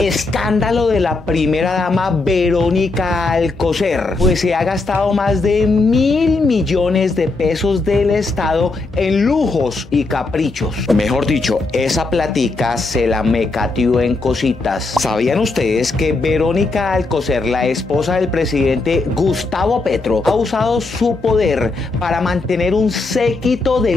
Escándalo de la primera dama Verónica Alcocer, pues se ha gastado más de mil millones de pesos del Estado en lujos y caprichos. Mejor dicho, esa platica se la mecateó en cositas. ¿Sabían ustedes que Verónica Alcocer, la esposa del presidente Gustavo Petro, ha usado su poder para mantener un séquito de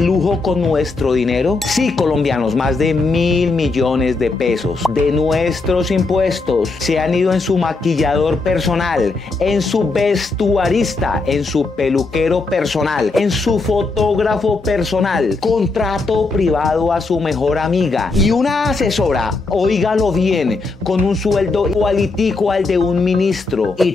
lujo con nuestro dinero? Sí, colombianos, más de mil millones de pesos de nuestros impuestos se han ido en su maquillador personal, en su vestuarista, en su peluquero personal, en su fotógrafo personal, contrato privado a su mejor amiga y una asesora, óigalo bien, con un sueldo igualitico al de un ministro y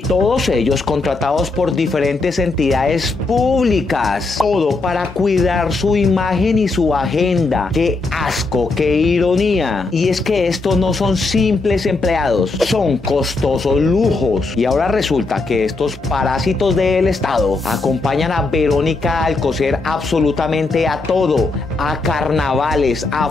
todos ellos contratados por diferentes entidades públicas, todo para cuidar su imagen y su agenda. Qué asco, qué ironía. Y es que esto no son simples empleados, son costosos lujos. Y ahora resulta que estos parásitos del Estado acompañan a Verónica Alcocer absolutamente a todo, a carnavales, a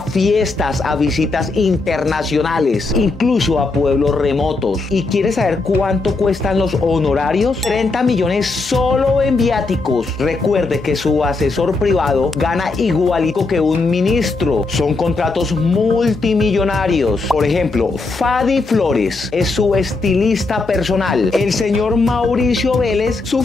fiestas, a visitas internacionales, incluso a pueblos remotos. ¿Y quieres saber cuánto cuestan los honorarios? 30 millones solo en viáticos. Recuerde que su asesor privado gana igualito que un ministro. Son contratos multimillonarios. Por ejemplo, Fadi Flores es su estilista personal. El señor Mauricio Vélez, su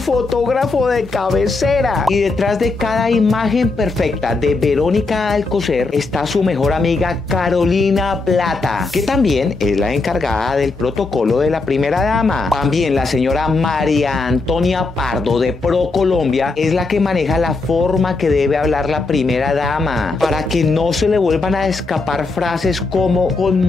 fotógrafo de cabecera. Y detrás de cada imagen perfecta de Verónica Alcocer está su mejor amiga Carolina Plata, que también es la encargada del protocolo de la primera dama. También la señora María Antonia Pardo de Pro Colombia es la que maneja la forma que debe hablar la primera dama para que no se le vuelvan a escapar frases como con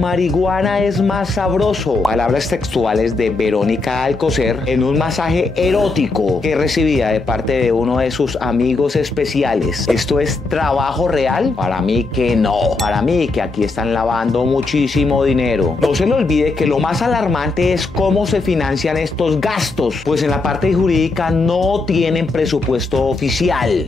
marihuana es más sabroso. Palabras textuales de Verónica Alcocer en un masaje erótico que recibía de parte de uno de sus amigos especiales. ¿Esto es trabajo real? Para mí que no. Para mí que aquí están lavando muchísimo dinero. No se le olvide que lo más alarmante es cómo se financian estos gastos, pues en la parte jurídica no tienen presupuesto oficial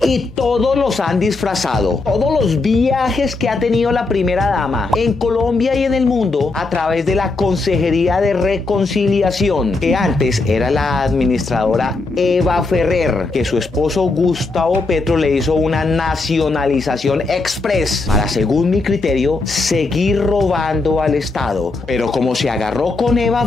y todos los han disfrazado. Todos los viajes que ha tenido la primera dama en Colombia y en el mundo a través de la Consejería de Reconciliación, que antes era la administradora Eva Ferrer, que su esposo Gustavo Petro le hizo una nacionalización express para, según mi criterio, seguir robando al Estado. Pero como se agarró con Eva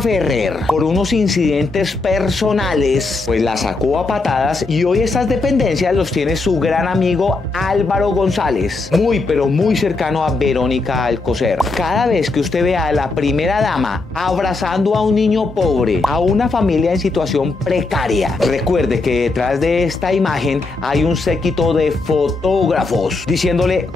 Ferrer por unos incidentes personales, pues la sacó a patadas y hoy estas dependencias los tiene su gran amigo Álvaro González, muy pero muy cercano a Verónica Alcocer. Cada vez que usted vea a la primera dama abrazando a un niño pobre, a una familia en situación precaria, recuerde que detrás de esta imagen hay un séquito de fotógrafos diciéndole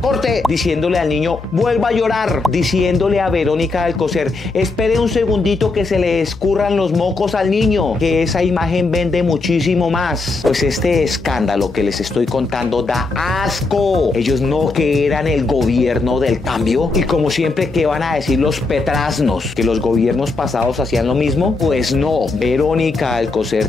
corte, diciéndole al niño vuelva a llorar, diciéndole a Verónica Alcocer espere un segundito que se le escurran los mocos al niño, que esa imagen vende muchísimo más. Pues este escándalo que les estoy contando da asco. Ellos no que eran el gobierno del cambio y como siempre que van a decir los petrasnos los gobiernos pasados hacían lo mismo, pues no. Verónica Alcocer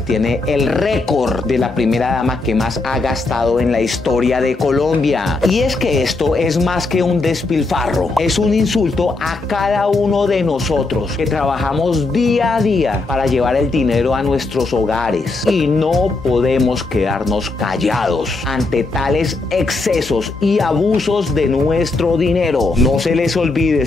tiene el récord de la primera dama que más ha gastado en la historia de Colombia. Y es que esto es más que un despilfarro, es un insulto a cada uno de nosotros que trabajamos día a día para llevar el dinero a nuestros hogares. Y no podemos quedarnos callados ante tales excesos y abusos de nuestro dinero. No se les olvide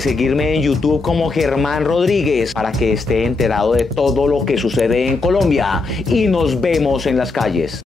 seguirme en YouTube como Germán Rodríguez para que esté enterado de todo lo que sucede en Colombia. Y nos vemos en las calles.